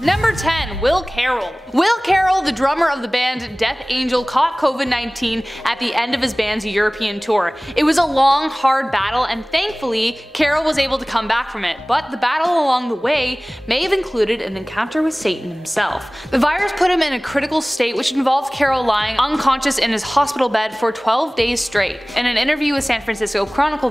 Number 10. Will Carroll Will Carroll, the drummer of the band Death Angel, caught COVID-19 at the end of his band's European tour. It was a long, hard battle and thankfully Carroll was able to come back from it, but the battle along the way may have included an encounter with Satan himself. The virus put him in a critical state which involved Carroll lying unconscious in his hospital bed for 12 days straight. In an interview with San Francisco Chronicle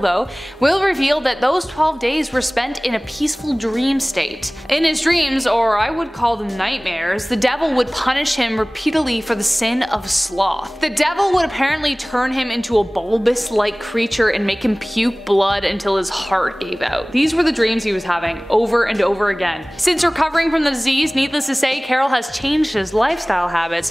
though, Will revealed that those 12 days were spent in a peaceful dream state. In his dreams, or I would call them nightmares, the devil would punish him repeatedly for the sin of sloth. The devil would apparently turn him into a bulbous-like creature and make him puke blood until his heart gave out. These were the dreams he was having over and over again. Since recovering from the disease, needless to say, Carroll has changed his lifestyle habits.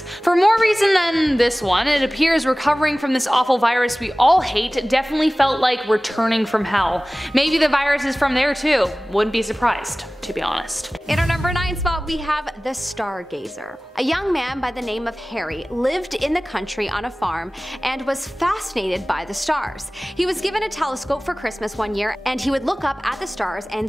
For more reason than this one, it appears recovering from this awful virus we all hate definitely felt like returning from hell. Maybe the virus is from there too. Wouldn't be surprised to be honest. In our number 9 spot we have the Stargazer. A young man by the name of Harry lived in the country on a farm and was fascinated by the stars. He was given a telescope for Christmas one year and he would look up at the stars and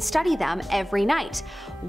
study them every night.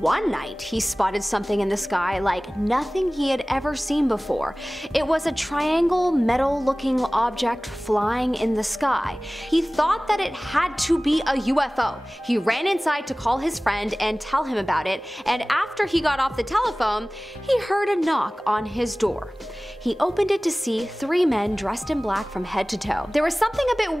One night he spotted something in the sky like nothing he had ever seen before. It was a triangle metal looking object flying in the sky. He thought that it had to be a UFO. He ran inside to call his friend and tell him about it, and after he got off the telephone, he heard a knock on his door. He opened it to see three men dressed in black from head to toe. There was something a bit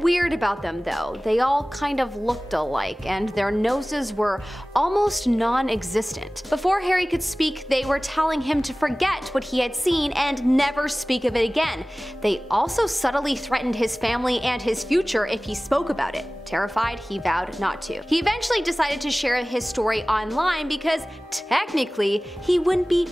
weird about them though. They all kind of looked alike, and their noses were almost non-existent. Before Harry could speak, they were telling him to forget what he had seen and never speak of it again. They also subtly threatened his family and his future if he spoke about it. Terrified, he vowed not to. He eventually decided to share his story online because technically he wouldn't be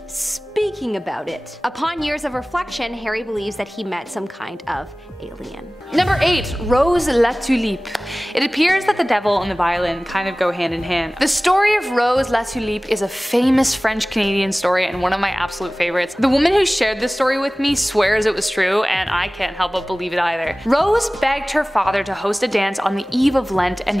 speaking about it. Upon years of reflection, Harry believes that he met some kind of alien. Number 8. Rose La Tulipe It appears that the devil and the violin kind of go hand in hand. The story of Rose La Tulipe is a famous French-Canadian story and one of my absolute favorites. The woman who shared this story with me swears it was true and I can't help but believe it either. Rose begged her father to host a dance on the eve of Lent and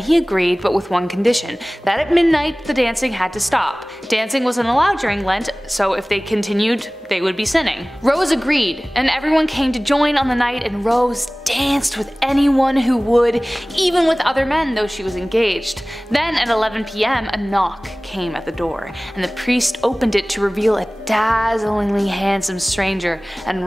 he agreed but with one condition, that at midnight the dancing had to stop. Dancing wasn't during Lent, so if they continued, they would be sinning. Rose agreed, and everyone came to join on the night and Rose danced with anyone who would, even with other men though she was engaged. Then at 11 p.m. a knock came at the door, and the priest opened it to reveal a dazzlingly handsome stranger, and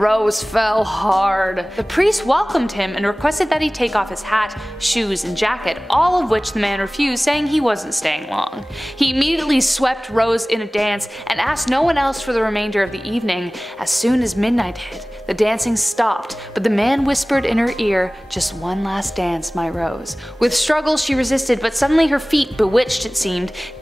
Rose fell hard. The priest welcomed him and requested that he take off his hat, shoes, and jacket, all of which the man refused saying he wasn't staying long. He immediately swept Rose in a dance and asked no one else for the remainder of the evening. As soon as midnight hit, the dancing stopped, but the man whispered in her ear, just one last dance, my Rose. With struggle, she resisted, but suddenly her feet, bewitched it seemed,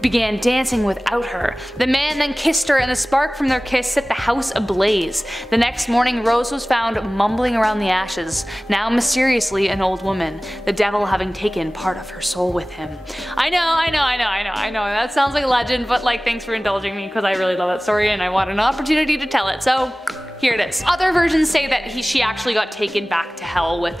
began dancing without her. The man then kissed her and the spark from their kiss set the house ablaze. The next morning Rose was found mumbling around the ashes, now mysteriously an old woman, the devil having taken part of her soul with him. I know, I know, I know, I know, I know, that sounds like a legend, but like thanks for indulging me because I really love that story and I want an opportunity to tell it, so here it is. Other versions say that he, she actually got taken back to hell with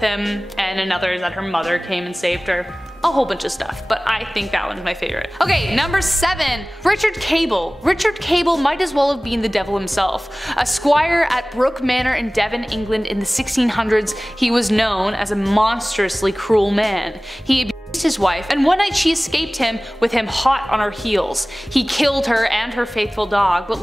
him, and another is that her mother came and saved her a whole bunch of stuff, but I think that one's my favorite. Okay, number seven, Richard Cabell. Richard Cabell might as well have been the devil himself. A squire at Brook Manor in Devon, England in the 1600s, he was known as a monstrously cruel man. He his wife, and one night she escaped him with him hot on her heels. He killed her and her faithful dog, but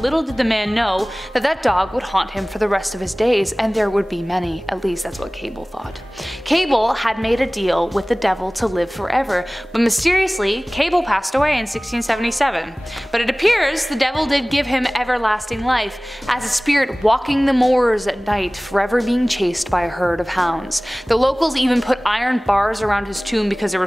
little did the man know that that dog would haunt him for the rest of his days, and there would be many, at least that's what Cabell thought. Cabell had made a deal with the devil to live forever, but mysteriously, Cabell passed away in 1677. But it appears the devil did give him everlasting life, as a spirit walking the moors at night, forever being chased by a herd of hounds. The locals even put iron bars around his tomb because there were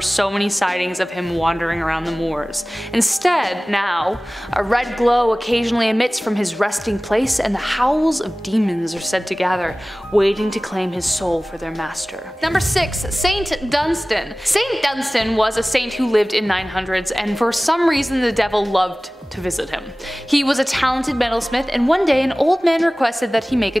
so many sightings of him wandering around the moors. Instead, now, a red glow occasionally emits from his resting place and the howls of demons are said to gather, waiting to claim his soul for their master. Number 6. Saint Dunstan Saint Dunstan was a saint who lived in 900s and for some reason the devil loved to visit him. He was a talented metalsmith and one day an old man requested that he make a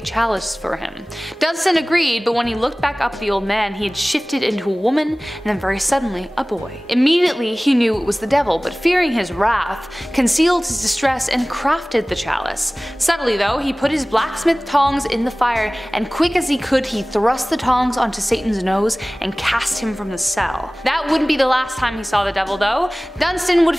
chalice for him. Dunstan agreed but when he looked back up at the old man he had shifted into a woman and then very suddenly a boy. Immediately he knew it was the devil but fearing his wrath, concealed his distress and crafted the chalice. Subtly though, he put his blacksmith tongs in the fire and quick as he could he thrust the tongs onto Satan's nose and cast him from the cell. That wouldn't be the last time he saw the devil though. Dunstan would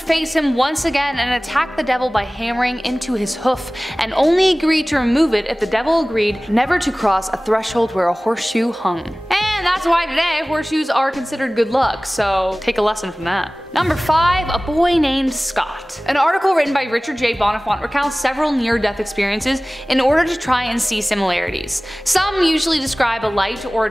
face him once again and attack the devil by hammering into his hoof and only agreed to remove it if the devil agreed never to cross a threshold where a horseshoe hung. And that's why today horseshoes are considered good luck, so take a lesson from that. Number 5. A Boy Named Scott. An article written by Richard J. Bonenfant recounts several near-death experiences in order to try and see similarities. Some usually describe a light or a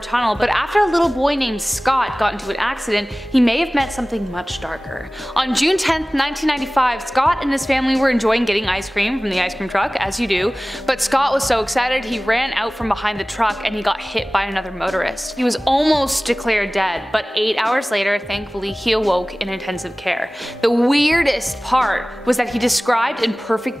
tunnel, but after a little boy named Scott got into an accident, he may have met something much darker. On June 10, 1995, Scott and his family were enjoying getting ice cream from the ice cream truck, as you do, but Scott was so excited he ran out from behind the truck and he got hit by another motorist. He was almost declared dead, but 8 hours later, thankfully, he awoke in intensive intensive care. The weirdest part was that he described in perfect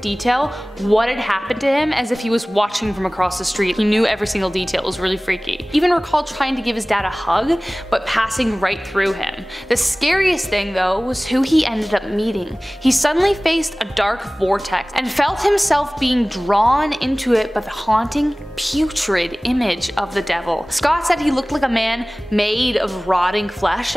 detail what had happened to him as if he was watching from across the street. He knew every single detail, it was really freaky. Even recalled trying to give his dad a hug, but passing right through him. The scariest thing though was who he ended up meeting. He suddenly faced a dark vortex and felt himself being drawn into it by the haunting, putrid image of the devil. Scott said he looked like a man made of rotting flesh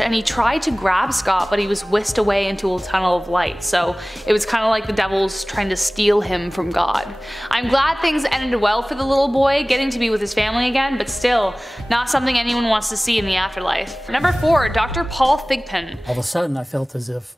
and he tried to grab Scott but he was whisked away into a tunnel of light. So it was kind of like the devil's trying to steal him from God. I'm glad things ended well for the little boy, getting to be with his family again, but still, not something anyone wants to see in the afterlife. Number 4. Dr. Paul Thigpen. All of a sudden I felt as if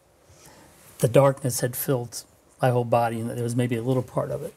the darkness had filled my whole body and that there was maybe a little part of it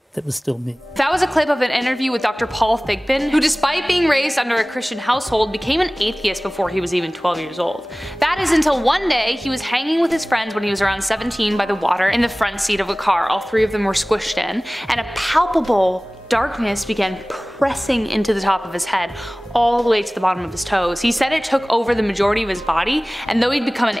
that was still me. That was a clip of an interview with Dr. Paul Thigpen, who despite being raised under a Christian household, became an atheist before he was even 12 years old. That is until one day he was hanging with his friends when he was around 17 by the water in the front seat of a car. All three of them were squished in, and a palpable darkness began pressing into the top of his head all the way to the bottom of his toes. He said it took over the majority of his body and though he'd become an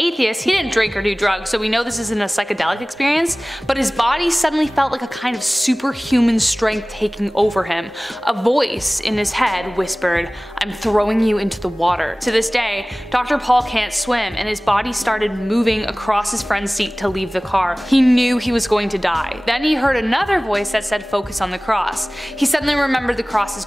atheist, he didn't drink or do drugs so we know this isn't a psychedelic experience, but his body suddenly felt like a kind of superhuman strength taking over him. A voice in his head whispered, I'm throwing you into the water. To this day, Dr. Paul can't swim and his body started moving across his friend's seat to leave the car. He knew he was going to die. Then he heard another voice that said focus on the cross. He suddenly remembered the cross cross his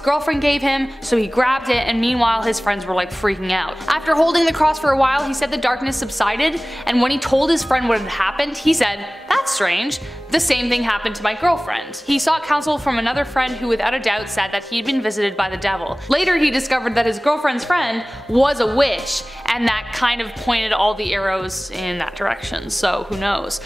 girlfriend gave him, so he grabbed it and meanwhile his friends were like freaking out. After holding the cross for a while, he said the darkness subsided and when he told his friend what had happened, he said, that's strange. The same thing happened to my girlfriend. He sought counsel from another friend who without a doubt said that he'd been visited by the devil. Later he discovered that his girlfriend's friend was a witch and that kind of pointed all the arrows in that direction, so who knows.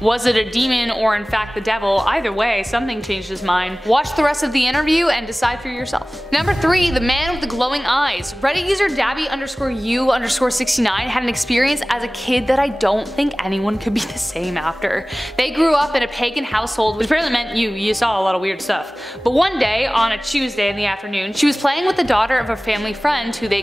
Was it a demon or in fact the devil? Either way, something changed his mind. Watch the rest of the interview and decide for yourself. Number 3. The Man with the Glowing Eyes. Reddit user Dabby underscore U underscore 69 had an experience as a kid that I don't think anyone could be the same after. They grew up in a pagan household, which apparently meant you, you saw a lot of weird stuff. But one day, on a Tuesday in the afternoon, she was playing with the daughter of a family friend who they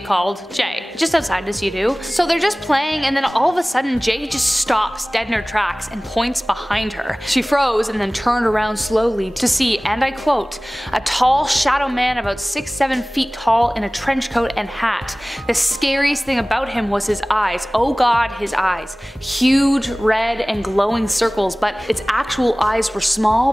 called Jay, just outside as you do. So they're just playing and then all of a sudden Jay just stops dead in her tracks and points behind her. She froze and then turned around slowly to see, and I quote, a tall shadow man about 6-7 feet tall in a trench coat and hat. The scariest thing about him was his eyes. Oh god, his eyes. Huge, red, and glowing circles, but its actual eyes were small,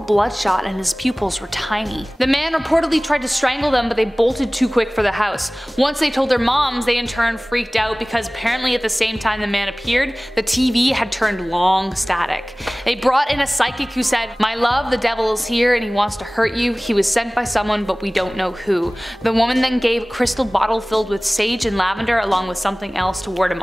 bloodshot, and his pupils were tiny. The man reportedly tried to strangle them, but they bolted too quick for the house. Once they told their moms, they in turn freaked out because apparently at the same time the man appeared, the TV had turned long static. They brought in a psychic who said, My love, the devil is here and he wants to hurt you. He was sent by someone, but we don't know who. The woman then gave a crystal bottle filled with sage and lavender along with something else to ward him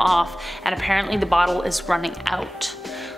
off, and apparently the bottle is running out.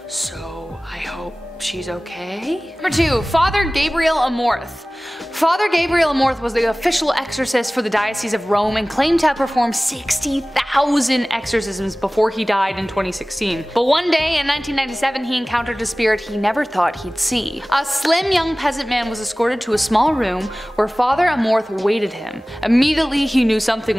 So I hope she's okay. Number 2. Father Gabriel Amorth Father Gabriel Amorth was the official exorcist for the Diocese of Rome and claimed to have performed 60,000 exorcisms before he died in 2016. But one day in 1997 he encountered a spirit he never thought he'd see. A slim young peasant man was escorted to a small room where Father Amorth waited him. Immediately he knew something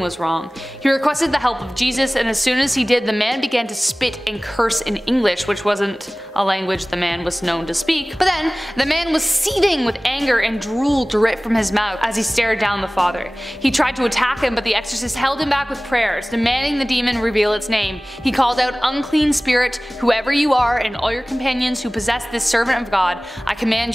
was wrong. He requested the help of Jesus and as soon as he did the man began to spit and curse in English which wasn't a language the man was known to speak. But then the man was seething with anger and drool drip from his mouth as he stared down the father. He tried to attack him but the exorcist held him back with prayers, demanding the demon reveal its name. He called out, unclean spirit, whoever you are and all your companions who possess this servant of God, I command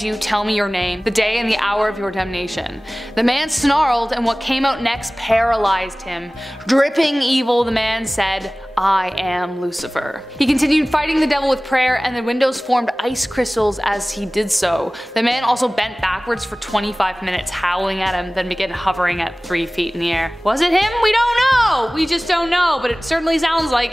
you tell me your name, the day and the hour of your damnation. The man snarled and what came out next paralyzed him. Dripping evil the man said, I am Lucifer. He continued fighting the devil with prayer and the windows formed ice crystals as he did so. The man also bent backwards for 25 minutes howling at him then began hovering at 3 feet in the air. Was it him? We don't know! We just don't know but it certainly sounds like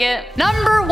it. Number 1,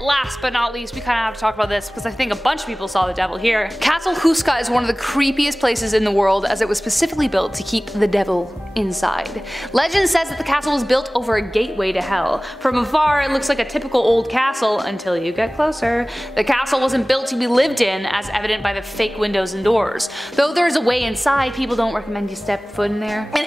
last but not least we kinda have to talk about this because I think a bunch of people saw the devil here. Castle Houska is one of the creepiest places in the world as it was specifically built to keep the devil inside. Legend says that the castle was built over a gateway to hell. From afar it looks like a typical old castle until you get closer. The castle wasn't built to be lived in as evident by the fake windows and doors. Though there is a way inside, people don't recommend you step foot in there. In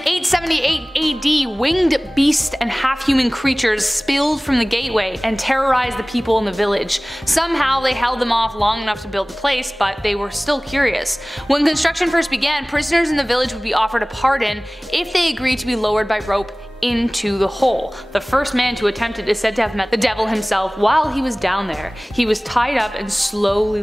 878 AD, winged beasts and half-human creatures spilled from the gateway and terrorized the people in the village. Somehow they held them off long enough to build the place, but they were still curious. When construction first began, prisoners in the village would be offered a pardon if they agreed to be lowered by rope into the hole. The first man to attempt it is said to have met the devil himself while he was down there. He was tied up and slowly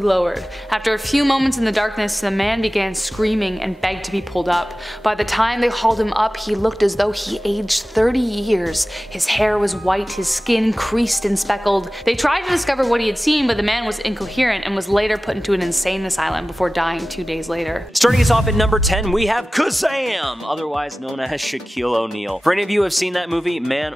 lowered. After a few moments in the darkness, the man began screaming and begged to be pulled up. By the time they hauled him up, he looked as though he aged 30 years. His hair was white, his skin creased and speckled. They tried to discover what he had seen, but the man was incoherent and was later put into an insane asylum before dying two days later. Starting us off at number 10, we have Kazam, otherwise known as Shaquille O'Neal. For any of you who have seen that movie, man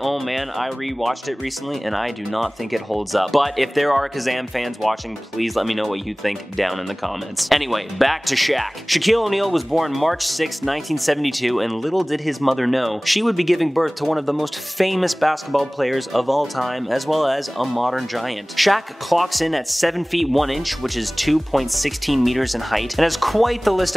oh man, I rewatched it recently and I do not think it holds up. But if there are Kazam fans watching, please let me know what you think down in the comments. Anyway, back to Shaq. Shaquille O'Neal was born March 6, 1972 and little did his mother know, she would be giving birth to one of the most famous basketball players of all time as well as a modern giant. Shaq clocks in at 7 feet 1 inch which is 2.16 meters in height and has quite the list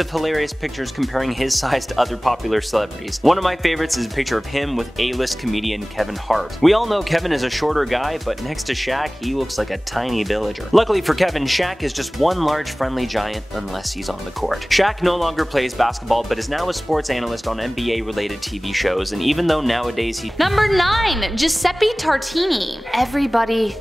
of hilarious pictures comparing his size to other popular celebrities. One of my favorites is a picture of him with a-list comedian Kevin Hart. We all know Kevin is a shorter guy, but next to Shaq, he looks like a tiny villager. Luckily for Kevin, Shaq is just one large friendly giant unless he's on the court. Shaq no longer plays basketball, but is now a sports analyst on NBA related TV shows, and even though nowadays he- Number 9. Giuseppe Tartini. Everybody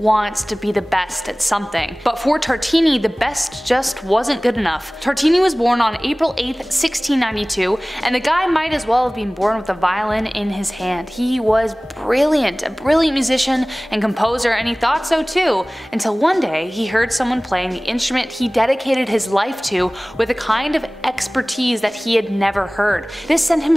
wants to be the best at something, but for Tartini the best just wasn't good enough. Tartini was born on April 8, 1692, and the guy might as well have been born with a violin in his hand. He was brilliant, a brilliant musician and composer, and he thought so too, until one day he heard someone playing the instrument he dedicated his life to with a kind of expertise that he had never heard. This sent him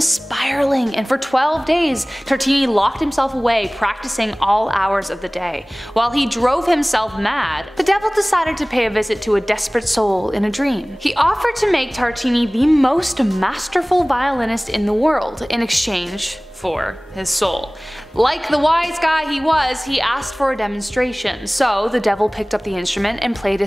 spiraling, and for 12 days, Tartini locked himself away practicing all hours of the day. While he drove himself mad, the devil decided to pay a visit to a desperate soul in a dream. He offered to make Tartini the most masterful violinist in the world in exchange for his soul. Like the wise guy he was, he asked for a demonstration, so the devil picked up the instrument and played a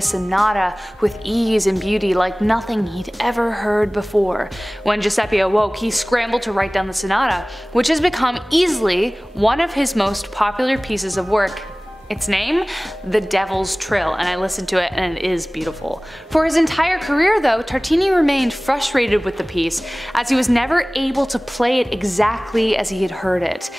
sonata with ease and beauty like nothing he'd ever heard before. When Giuseppe awoke, he scrambled to write down the sonata, which has become easily one of his most popular pieces of work its name? The Devil's Trill, and I listened to it and it is beautiful. For his entire career though, Tartini remained frustrated with the piece as he was never able to play it exactly as he had heard it.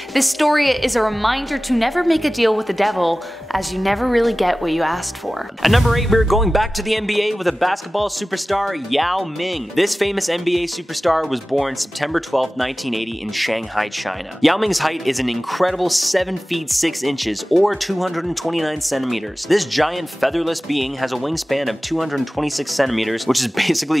This story is a reminder to never make a deal with the devil as you never really get what you asked for. At number 8, we're going back to the NBA with a basketball superstar, Yao Ming. This famous NBA superstar was born September 12, 1980 in Shanghai, China. Yao Ming's height is an incredible 7 feet 6 inches or 200 229 centimeters. This giant featherless being has a wingspan of 226 centimeters, which is basically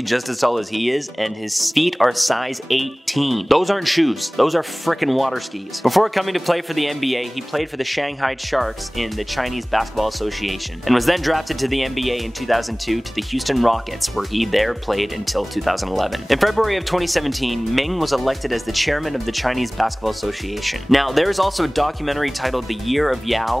just as tall as he is, and his feet are size 18. Those aren't shoes, those are frickin' water skis. Before coming to play for the NBA, he played for the Shanghai Sharks in the Chinese Basketball Association, and was then drafted to the NBA in 2002 to the Houston Rockets, where he there played until 2011. In February of 2017, Ming was elected as the chairman of the Chinese Basketball Association. Now, there is also a documentary titled The Year of Yao,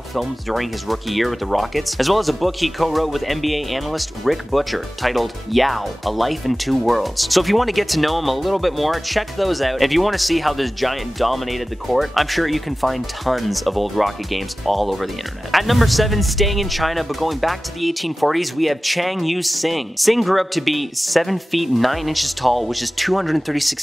filmed during his rookie year with the Rockets, as well as a book he co-wrote with NBA analyst Ric Bucher titled Yao, A Life in Two Worlds. So if you want to get to know him a little bit more, check those out. If you want to see how this giant dominated the court, I'm sure you can find tons of old Rocket games all over the internet. At number 7, staying in China but going back to the 1840s, we have Chang Yu Sing. Sing grew up to be 7 feet 9 inches tall, which is 236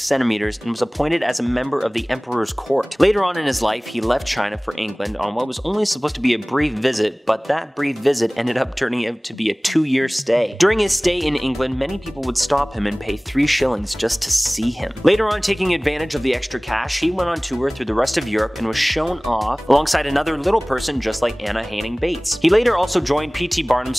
centimeters, and was appointed as a member of the emperor's court. Later on in his life, he left China for England on what was only supposed to be a brief visit, but that brief visit ended up turning out to be a two-year stay. During his stay in England, many people would stop him and pay three shillings just to see him. Later on, taking advantage of the extra cash, he went on tour through the rest of Europe and was shown off alongside another little person just like Anna Haining Bates. He later also joined P.T. Barnum's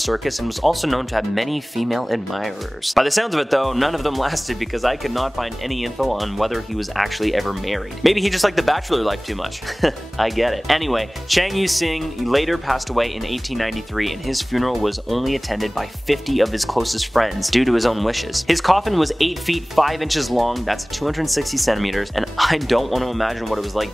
circus and was also known to have many female admirers. By the sounds of it though, none of them lasted because I could not find any info on whether he was actually ever married. Maybe he just liked the bachelor life too much. I get it. Anyway, Chang Yu Sing later passed away in 1893 and his funeral was only attended by 50 of his closest friends due to his own wishes. His coffin was 8 feet 5 inches long, that's 260 centimeters, and I don't want to imagine what it was like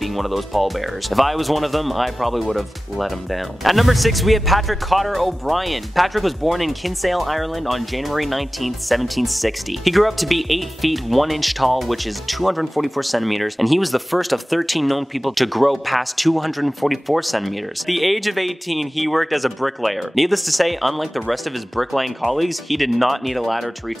being one of those pallbearers. If I was one of them, I probably would have let him down. At number 6, we have Patrick Cotter O'Brien. Patrick was born in Kinsale, Ireland on January 19, 1760. He grew up to be 8 feet 1 inch tall, which is 244 centimeters, and he was the first of 13 known people to grow past 244 centimeters. The age of 18, he worked as a bricklayer. Needless to say, unlike the rest of his bricklaying colleagues, he did not need a ladder to reach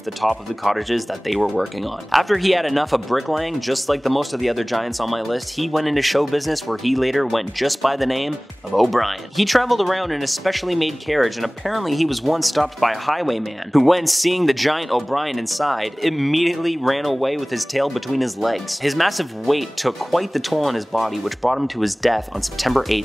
the top of the cottages that they were working on. After he had enough of bricklaying, just like the most of the other giants on my list, he went into show business where he later went just by the name of O'Brien. He traveled around in a specially made carriage and apparently he was once stopped by a highwayman who when seeing the giant O'Brien inside, immediately ran away with his tail between his legs. His massive weight took quite the toll on his body which brought him to his death on September 8,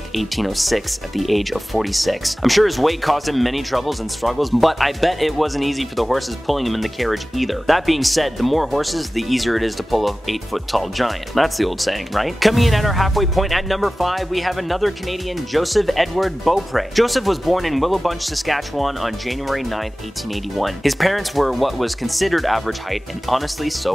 1806 at the age of 46. I'm sure his weight caused him many troubles and struggles, but I bet it wasn't easy for the horses pulling him in the carriage either. That being said, the more horses, the easier it is to pull a 8 foot tall giant. That's the old saying, right? Coming in at our halfway point at number 5, we have another Canadian, Joseph Edward Beaupre. Joseph was born in Willowbunch, Saskatchewan on January 9, 1881. His parents were what was considered average height, and honestly, so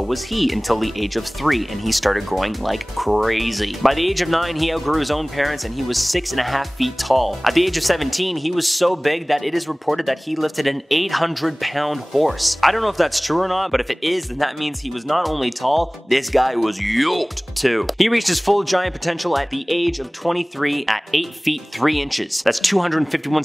was he until the age of 3, and he started growing like crazy. By the age of 9, he outgrew his own parents and he was 6.5 feet tall. At the age of 17, he was so big that it is reported that he lifted an 800 pound horse. I don't know if that's true or not, but if it is, then that means he was not only tall, this guy was yoked too. He reached his full giant potential at the age of 23 at 8 feet 3 inches. That's 251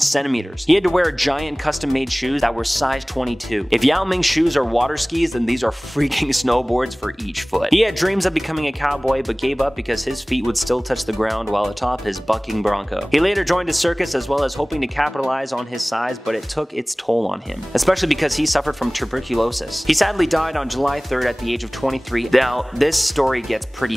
centimeters. He had to wear giant custom made shoes that were size 22. If Yao Ming's shoes are water skis, then these are freaking snowboards for each foot. He had dreams of becoming a cowboy, but gave up because his feet would still touch the ground while atop his bucking bronco. He later joined a circus as well as hoping to capitalize on his size, but it took its toll on him, especially because he suffered from tuberculosis. He sadly died on July 3rd at the age of 23. Now, this story gets pretty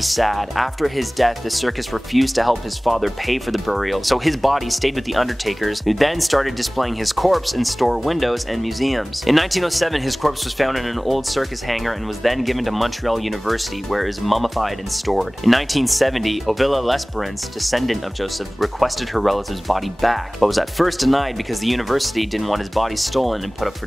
sad. After his death, the circus refused to help his father pay for the burial, so his body stayed with the undertakers, who then started displaying his corpse in store windows and museums. In 1907, his corpse was found in an old circus hangar and was then given to Montreal University, where it is mummified and stored. In 1970, Ovilla Lesperance, descendant of Joseph, requested her relative's body back, but was at first denied because the university didn't want his body stolen and put up for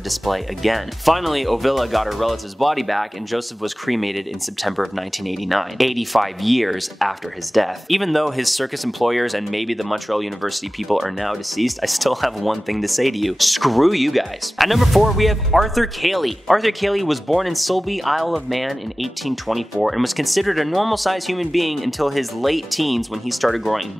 display again. Finally, Ovilla got her relative's body back and Joseph was cremated in September of 1989, 85 years after his death. Even though his circus employers and maybe the Montreal University people are now deceased, I still have one thing to say to you. Screw you guys. At number 4, we have Arthur Caley. Arthur Caley was born in Sulby, Isle of Man in 1824 and was considered a normal-sized human being until his late teens when he started growing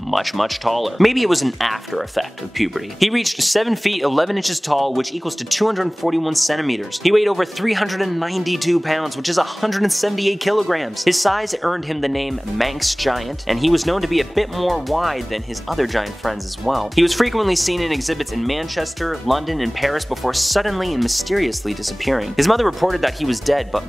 much, much taller. Maybe it was an after effect of puberty. He reached 7 feet 11 inches tall, which equals to 241 centimeters. He weighed over 392 pounds, which is 178 kilograms. His size earned him the name Manx Giant, and he was known to be a bit more wide than his other giant friends as well. He was frequently seen in exhibits in Manchester, London, and Paris before suddenly and mysteriously disappearing. His mother reported that he was dead, but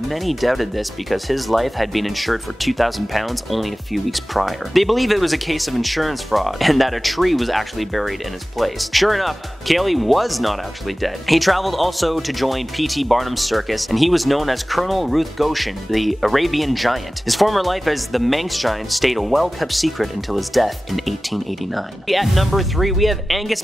many doubted this because his life had been insured for 2,000 pounds only a few weeks prior. They believe it was a case of insurance fraud, and that a tree was actually buried in his place. Sure enough, Caley was not actually dead. He traveled also to join P.T. Barnum's circus, and he was known as Colonel Ruth Goshen, the Arabian Giant. His former life as the Manx Giant stayed a well-kept secret until his death in 1889. At number 3, we have Angus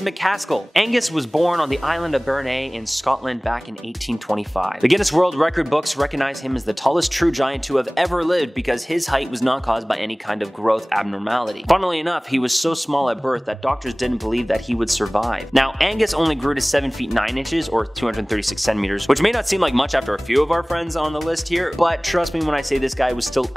MacAskill. Angus was born on the island of Bernay in Scotland back in 1825. The Guinness World Record books recognize him as the tallest true giant to have ever lived because his height was not caused by any kind of growth abnormality. Funnily enough, he was so small at birth that doctors didn't believe that he would survive. Now, Angus only grew to 7 feet 9 inches or 236 centimeters, which may not seem like much after a few of our friends on the list here, but trust me when I say this guy was still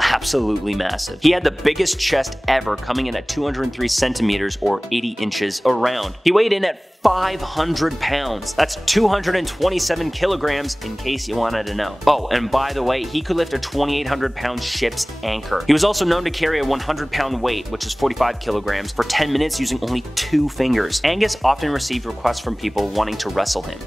absolutely massive. He had the biggest chest ever, coming in at 203 centimeters or 80 inches around. He weighed in at 500 pounds. That's 227 kilograms in case you wanted to know. Oh, and by the way, he could lift a 2,800 pound ship's anchor. He was also known to carry a 100 pound weight, which is 45 kilograms, for 10 minutes using only two fingers. Angus often received requests from people wanting to wrestle him. If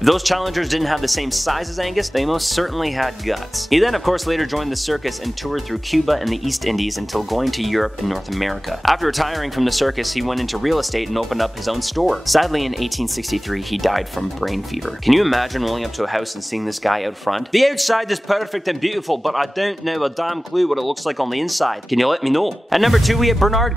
those challengers didn't have the same size as Angus, they most certainly had guts. He then of course later joined the circus and toured through Cuba and the East Indies until going to Europe and North America. After retiring from the circus, he went into real estate and opened up his own store. Sadly in 18 1963, he died from brain fever. Can you imagine rolling up to a house and seeing this guy out front? The outside is perfect and beautiful, but I don't know a damn clue what it looks like on the inside. Can you let me know? At number two, we have Bernard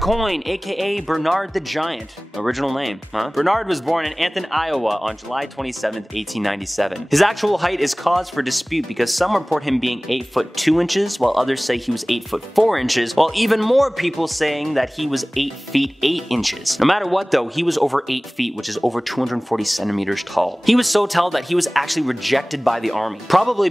Coyne, aka Bernard the Giant. Original name, huh? Bernard was born in Anthon, Iowa on July 27, 1897. His actual height is cause for dispute because some report him being 8 foot 2 inches, while others say he was 8 foot 4 inches, while even more people saying that he was 8 feet 8 inches. No matter what though, he was over 8 feet, which is over 240 centimeters tall. He was so tall that he was actually rejected by the army, probably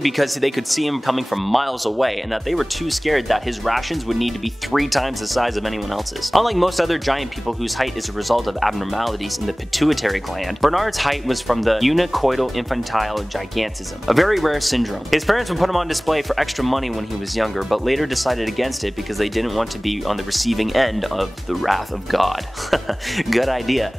because they could see him coming from miles away and that they were too scared that his rations would need to be three times the size of anyone else's. Unlike most other giant people whose height is a result of abnormalities in the pituitary gland, Bernard's height was from the eunuchoidal infantile gigantism, a very rare syndrome. His parents would put him on display for extra money when he was younger, but later decided against it because they didn't want to be on the receiving end of the wrath of God. Good idea,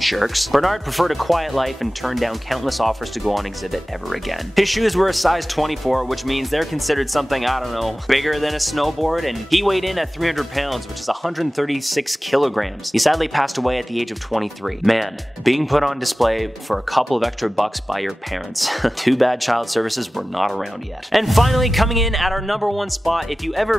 jerks. Bernard preferred a quiet life and turned down countless offers to go on exhibit ever again. His shoes were a size 24, which means they're considered something, I don't know, bigger than a snowboard, and he weighed in at 300 pounds, which is 136 kilograms. He sadly passed away at the age of 23. Man, being put on display for a couple of extra bucks by your parents. Too bad child services were not around yet. And finally, coming in at our number one spot, if you ever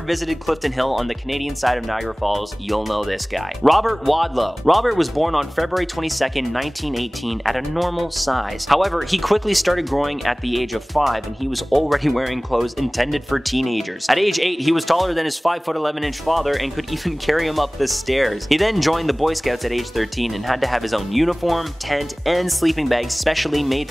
visited Clifton Hill on the Canadian side of Niagara Falls, you'll know this guy. Robert Wadlow. Robert was born on February 22nd, 1918 at a normal size. However, he quickly started growing at the age of 5 and he was already wearing clothes intended for teenagers. At age 8, he was taller than his 5 foot 11 inch father and could even carry him up the stairs. He then joined the Boy Scouts at age 13 and had to have his own uniform, tent, and sleeping bag specially made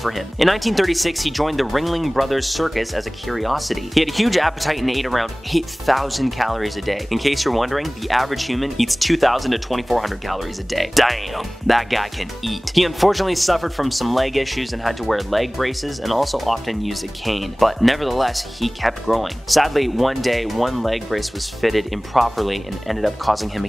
for him. In 1936, he joined the Ringling Brothers Circus as a curiosity. He had a huge appetite and ate around 8,000 calories a day. In case you're wondering, the average human eats 2,000 to 2,400 calories a day. Damn, that guy can eat. He unfortunately suffered suffered from some leg issues and had to wear leg braces and also often use a cane, but nevertheless, he kept growing. Sadly, one day, one leg brace was fitted improperly and ended up causing him a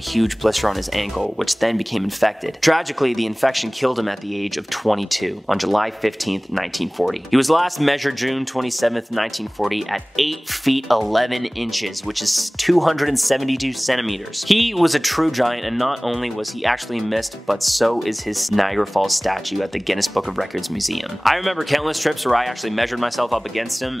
huge blister on his ankle, which then became infected. Tragically, the infection killed him at the age of 22 on July 15, 1940. He was last measured June 27, 1940 at 8 feet 11 inches, which is 272 centimeters. He was a true giant and not only was he actually missed, but so is his Niagara Falls statue at the Guinness Book of Records Museum. I remember countless trips where I actually measured myself up against him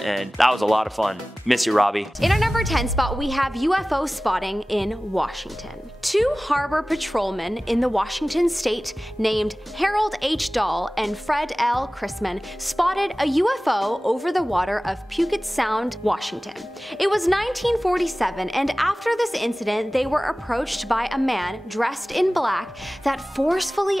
and that was a lot of fun. Miss you, Robbie. In our number 10 spot, we have UFO spotting in Washington. Two harbor patrolmen in the Washington state named Harold H. Dahl and Fred L. Chrisman spotted a UFO over the water of Puget Sound, Washington. It was 1947 and after this incident they were approached by a man dressed in black that forcefully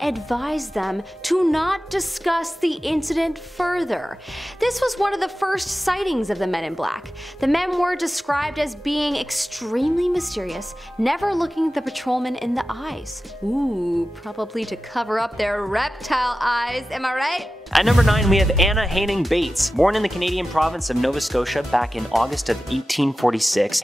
advised them to not not discuss the incident further. This was one of the first sightings of the Men in Black. The men were described as being extremely mysterious, never looking the patrolman in the eyes. Ooh, probably to cover up their reptile eyes, am I right? At number 9 we have Anna Haining Bates. Born in the Canadian province of Nova Scotia back in August of 1846,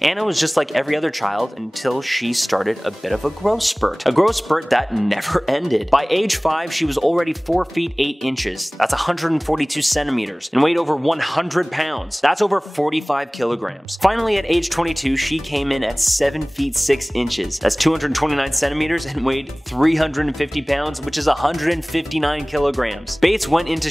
Anna was just like every other child until she started a bit of a growth spurt. A growth spurt that never ended. By age 5 she was already 4 feet 8 inches, that's 142 centimeters, and weighed over 100 pounds. That's over 45 kilograms. Finally at age 22 she came in at 7 feet 6 inches, that's 229 centimeters and weighed 350 pounds which is 159 kilograms. Bates went into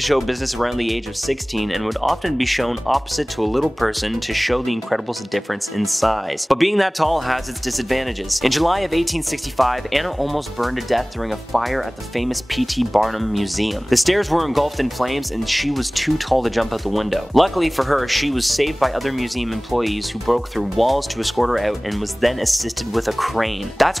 show business around the age of 16 and would often be shown opposite to a little person to show the incredible difference in size. But being that tall has its disadvantages. In July of 1865, Anna almost burned to death during a fire at the famous P.T. Barnum Museum. The stairs were engulfed in flames and she was too tall to jump out the window. Luckily for her, she was saved by other museum employees who broke through walls to escort her out and was then assisted with a crane. That's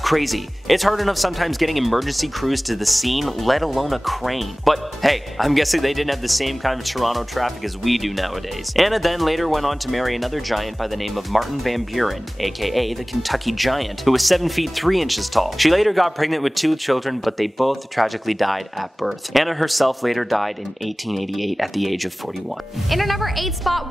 crazy. It's hard enough sometimes getting emergency crews to the scene, let alone a crane. But hey, I'm guessing they didn't have the same kind of Toronto traffic as we do nowadays. Anna then later went on to marry another giant by the name of Martin Van Buren, aka the Kentucky Giant, who was 7 feet 3 inches tall. She later got pregnant with two children, but they both tragically died at birth. Anna herself later died in 1888 at the age of 41. In our number 8 spot,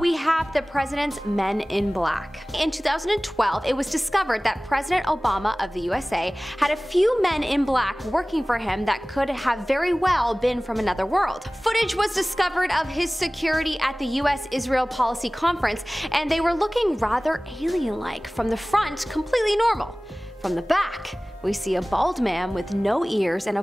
we have the president's Men in Black. In 2012, it was discovered that President Obama of the USA had a few men in black working for him that could have very well been from another world. Footage was discovered of his security at the US-Israel Policy Conference, and they were looking rather alien-like. From the front, completely normal. From the back, we see a bald man with no ears and a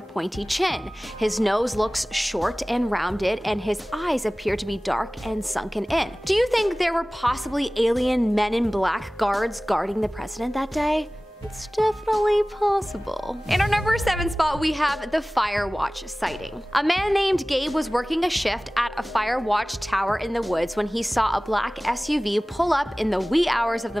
pointy chin. His nose looks short and rounded, and his eyes appear to be dark and sunken in. Do you think there were possibly alien men in black guards guarding the president that day? It's definitely possible. In our number 7 spot we have the Firewatch sighting. A man named Gabe was working a shift at a Firewatch tower in the woods when he saw a black SUV pull up in the wee hours of the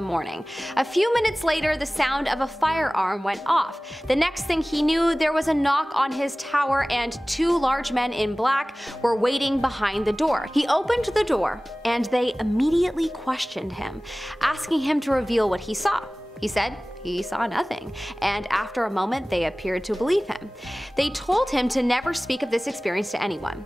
morning. A few minutes later the sound of a firearm went off. The next thing he knew there was a knock on his tower and two large men in black were waiting behind the door. He opened the door and they immediately questioned him, asking him to reveal what he saw. He said he saw nothing, and after a moment they appeared to believe him. They told him to never speak of this experience to anyone.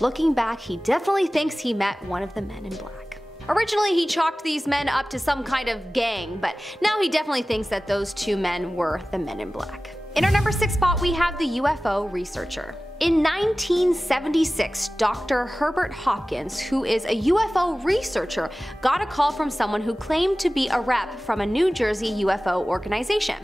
Looking back, he definitely thinks he met one of the men in black. Originally he chalked these men up to some kind of gang, but now he definitely thinks that those two men were the men in black. In our number 6 spot we have the UFO researcher. In 1976, Dr. Herbert Hopkins, who is a UFO researcher, got a call from someone who claimed to be a rep from a New Jersey UFO organization.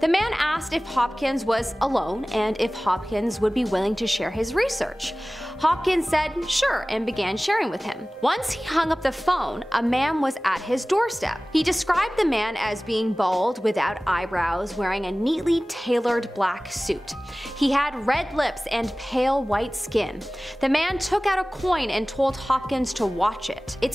The man asked if Hopkins was alone and if Hopkins would be willing to share his research. Hopkins said sure and began sharing with him. Once he hung up the phone, a man was at his doorstep. He described the man as being bald without eyebrows, wearing a neatly tailored black suit. He had red lips and pale white skin. The man took out a coin and told Hopkins to watch it. It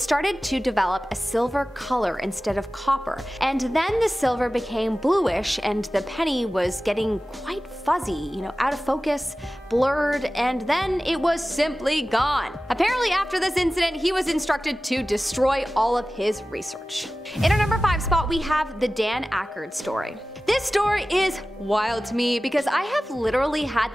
started to develop a silver color instead of copper, and then the silver became bluish and the penny was getting quite fuzzy, you know, out of focus, blurred, and then it was simply gone. Apparently after this incident, he was instructed to destroy all of his research. In our number 5 spot, we have the Dan Aykroyd story. This story is wild to me because I have literally had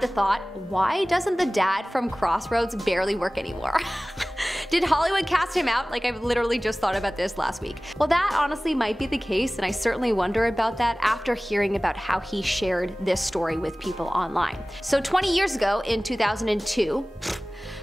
the thought, why doesn't the dad from Crossroads barely work anymore? Did Hollywood cast him out? Like I've literally just thought about this last week. Well that honestly might be the case and I certainly wonder about that after hearing about how he shared this story with people online. So 20 years ago in 2002,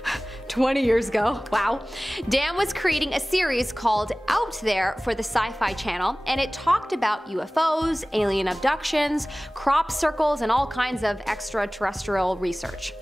20 years ago, wow, Dan was creating a series called Out There for the Sci-Fi Channel, and it talked about UFOs, alien abductions, crop circles, and all kinds of extraterrestrial research.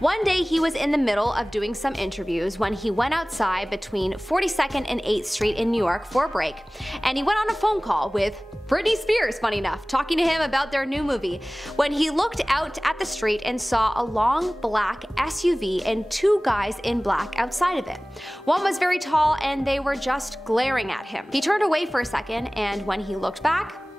One day he was in the middle of doing some interviews when he went outside between 42nd and 8th Street in New York for a break, and he went on a phone call with Britney Spears, funny enough, talking to him about their new movie, when he looked out at the street and saw a long black SUV and two guys in black outside of it. One was very tall and they were just glaring at him. He turned away for a second and when he looked back,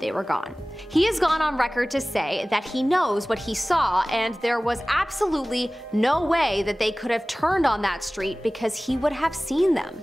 they were gone. He has gone on record to say that he knows what he saw and there was absolutely no way that they could have turned on that street because he would have seen them.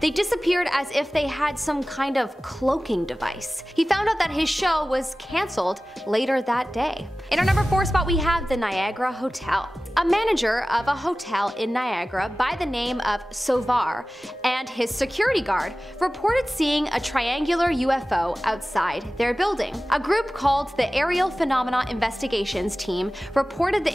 They disappeared as if they had some kind of cloaking device. He found out that his show was cancelled later that day. In our number 4 spot we have the Niagara Hotel. A manager of a hotel in Niagara by the name of Sovar and his security guard reported seeing a triangular UFO outside their building. A group called the Aerial Phenomena Investigations Team reported the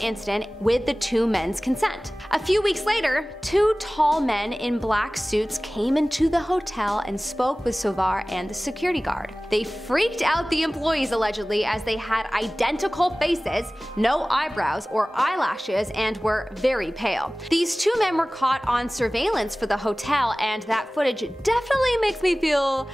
incident with the two men's consent. A few weeks later, two tall men in black suits came into the hotel and spoke with Sovar and the security guard. They freaked out the employees allegedly as they had identical faces, no eyebrows or eyelashes, and were very pale. These two men were caught on surveillance for the hotel, and that footage definitely makes me feel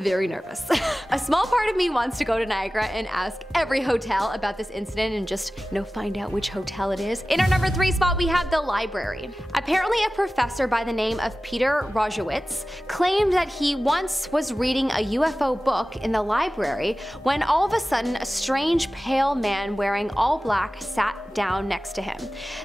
very nervous. a small part of me wants to go to Niagara and ask every hotel about this incident and just, you know, find out which hotel it is. In our number three spot, we have the library. Apparently a professor by the name of Peter Rojcewicz claimed that he once was reading a UFO book in the library when all of a sudden a strange pale man wearing all black sat down next to him.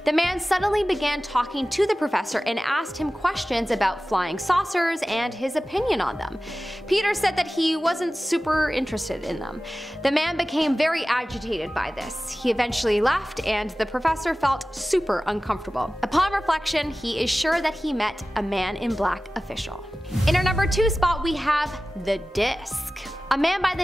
The man suddenly began talking to the professor and asked him questions about flying saucers and his opinion on them. Peter said that he wasn't super interested in them. The man became very agitated by this. He eventually left and the professor felt super uncomfortable. Upon reflection, he is sure that he met a man in black official. In our number two spot, we have the disc. A man by the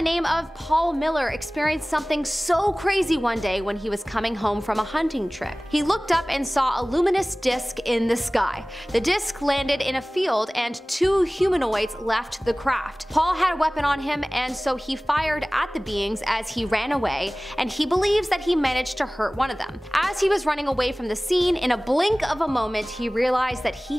name of Paul Miller experienced something so crazy one day when he was coming home from a hunting trip. He looked up and saw a luminous disc in the sky. The disc landed in a field and two humanoids left the craft. Paul had a weapon on him and so he fired at the beings as he ran away and he believes that he managed to hurt one of them. As he was running away from the scene, in a blink of a moment he realized that he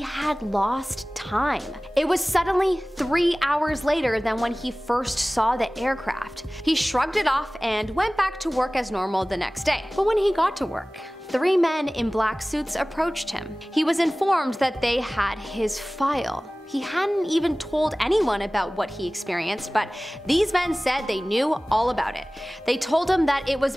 had lost time. It was suddenly three hours later than when he first saw the aircraft. He shrugged it off and went back to work as normal the next day. But when he got to work, three men in black suits approached him. He was informed that they had his file. He hadn't even told anyone about what he experienced, but these men said they knew all about it. They told him that it was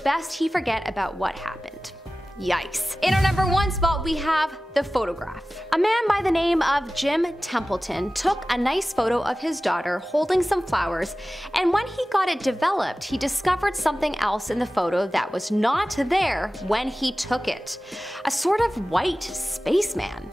best he forget about what happened. Yikes. In our number one spot, we have the photograph. A man by the name of Jim Templeton took a nice photo of his daughter holding some flowers, and when he got it developed, he discovered something else in the photo that was not there when he took it. A sort of white spaceman.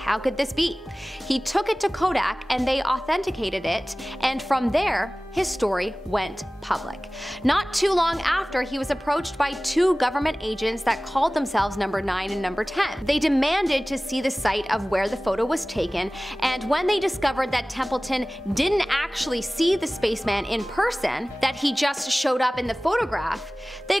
How could this be? He took it to Kodak and they authenticated it, and from there, his story went public. Not too long after, he was approached by two government agents that called themselves number 9 and number 10. They demanded to see the site of where the photo was taken, and when they discovered that Templeton didn't actually see the spaceman in person, that he just showed up in the photograph, they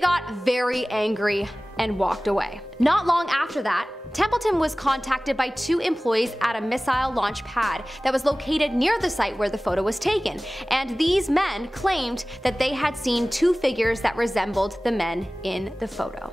got very angry and walked away. Not long after that, Templeton was contacted by two employees at a missile launch pad that was located near the site where the photo was taken, and these men claimed that they had seen two figures that resembled the men in the photo.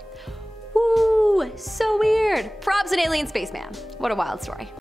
Ooh, so weird. Props an alien spaceman. What a wild story.